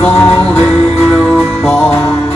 falling apart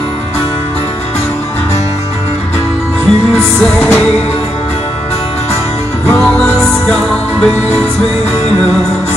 You say Rollers come between us.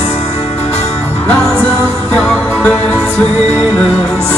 Lies have come between us.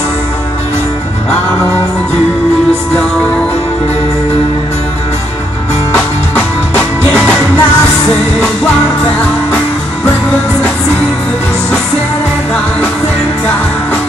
I know you just don't care Yeah, I say what about Breakfast at sea, fish, and I think I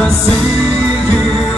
I see you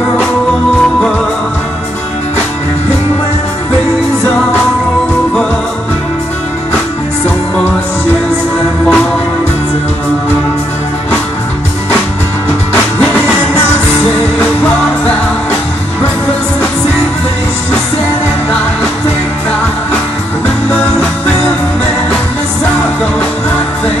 say,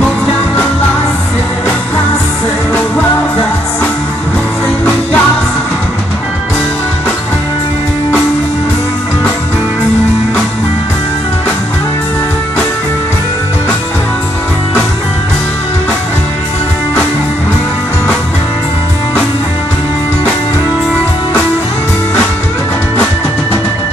both a the license, I say,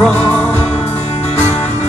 from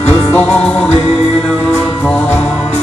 We're falling apart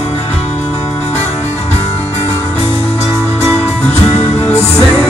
You say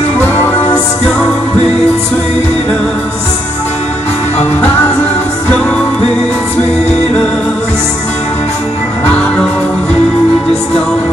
the world come between us Our lives have between us I know you just don't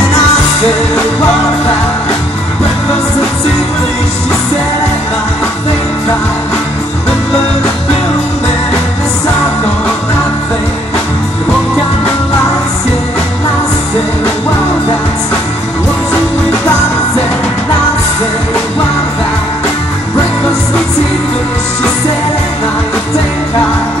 sweet tears, she said, and I think I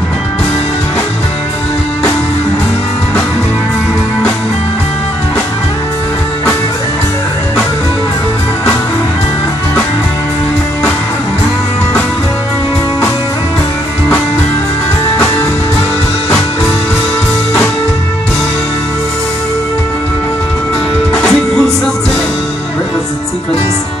positiveness